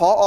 ผอ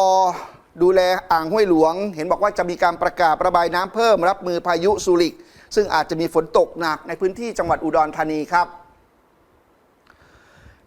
ดูแลอ่างห้วยหลวง เห็นบอกว่าจะมีการประกาศระบายน้ำเพิ่มรับมือพายุสุริก ซึ่งอาจจะมีฝนตกหนักในพื้นที่จังหวัดอุดรธานีครับ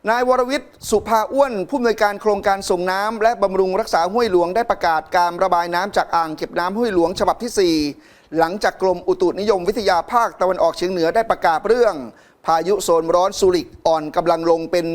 นายวรวิทย์สุภาอ้วน ผู้อำนวยการโครงการส่งน้ำและบำรุงรักษาห้วยหลวงได้ประกาศการระบายน้ำจากอ่างเก็บน้ำห้วยหลวงฉบับที่ 4 หลังจากกรมอุตุนิยมวิทยาภาคตะวันออกเฉียงเหนือได้ประกาศเรื่อง พายุโซนร้อนสุริกอ่อนกำลังลงเป็น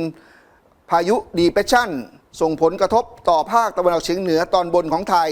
พายุดีเพชชั่น ส่งผลกระทบต่อภาคตะวันออกเฉียงเหนือตอนบนของไทย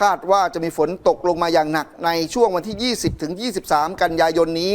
คาดว่าจะมีฝนตกลงมาอย่างหนักในช่วงวันที่ 20 ถึง 23 กันยายนนี้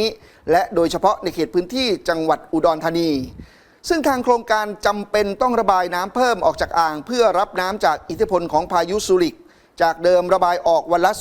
และโดยเฉพาะในเขตพื้นที่จังหวัดอุดรธานี ซึ่งทางโครงการจำเป็นต้องระบายน้ำเพิ่มออกจากอ่าง เพื่อรับน้ำจากอิทธิพลของพายุสุริก จากเดิมระบายออกวันละ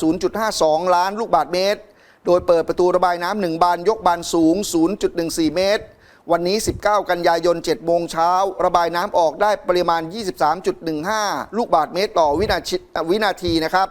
0.52 ล้านลูกบาทเมตร โดยเปิดประตูระบายน้ำหนึ่งบานยกบานสูง 0.14 เมตร วันนี้ 19 กันยายน 7 โมงเช้า ระบายน้ำออกได้ปริมาณ 23.15 ลูกบาทเมตรต่อวินาทีวินาทีนะครับ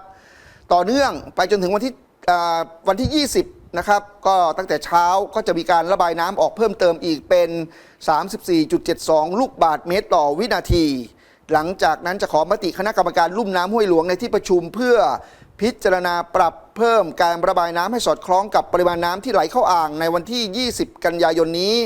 ต่อเนื่องไปจนถึงวันที่วันที่ 20 นะครับ ก็ตั้งแต่เช้าก็จะมีการระบายน้ำออกเพิ่มเติมอีกเป็น 34.72 ลูกบาทเมตรต่อวินาที หลังจากนั้นจะขอมติคณะกรรมการลุ่มน้ำห้วยหลวงในที่ประชุมเพื่อพิจารณาปรับเพิ่มการระบายน้ำให้สอดคล้องกับปริมาณน้ำที่ไหลเข้าอ่างในวันที่ 20 กันยายนนี้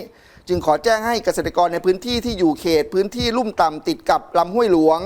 จึงขอแจ้งให้เกษตรกรในพื้นที่ที่อยู่เขต พื้นที่ลุ่มต่ำติดกับลำห้วยหลวง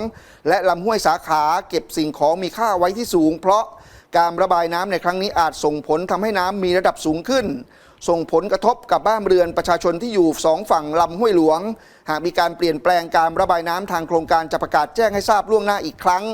และลำห้วยสาขา เก็บสิ่งของมีค่าไว้ที่สูง เพราะการระบายน้ำในครั้งนี้อาจส่งผลทำให้น้ำมีระดับสูงขึ้น ส่งผลกระทบกับบ้านเรือนประชาชนที่อยู่สองฝั่งลำห้วยหลวง หากมีการเปลี่ยนแปลงการระบายน้ำทางโครงการจะประกาศแจ้งให้ทราบล่วงหน้าอีกครั้ง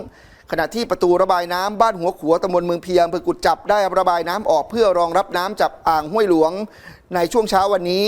ขณะที่ประตูระบายน้ำบ้านหัวขัวตำบลเมืองเพียงอำเภอกุดจับได้ระบายน้ำออกเพื่อรองรับน้ำจากอ่างห้วยหลวง ในช่วงเช้าวันนี้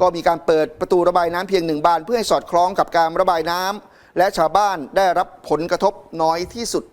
ก็มีการเปิดประตูระบายน้ำเพียงหนึ่งบาน เพื่อให้สอดคล้องกับการระบายน้ำและชาวบ้านได้รับผลกระทบน้อยที่สุด